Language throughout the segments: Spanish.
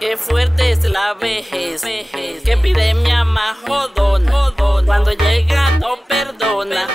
Qué fuerte es la vejez, que epidemia más jodona. Cuando llega no perdona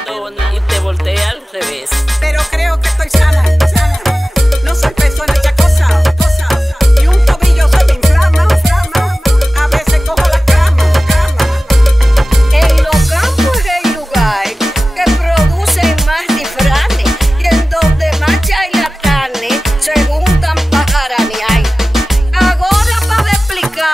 y te voltea al revés. Pero creo que estoy sana, sana. No soy peso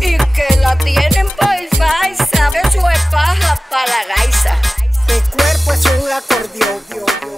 y que la tienen por falsa, eso es paja para la gaisa. Mi cuerpo es un acordeón,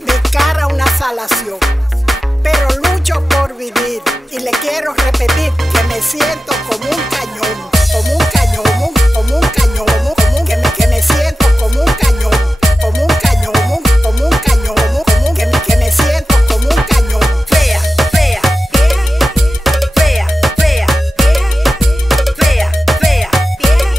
mi cara una salación. Pero lucho por vivir y le quiero repetir que me siento como un cañón, como un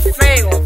feio.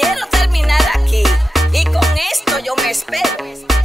Quiero terminar aquí y con esto yo me espero.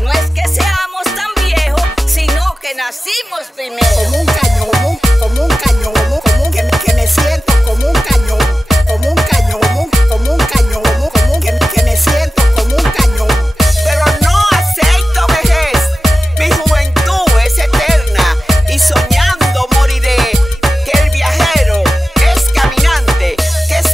No es que seamos tan viejos, sino que nacimos primero. Como un cañón, como un cañón, como un que me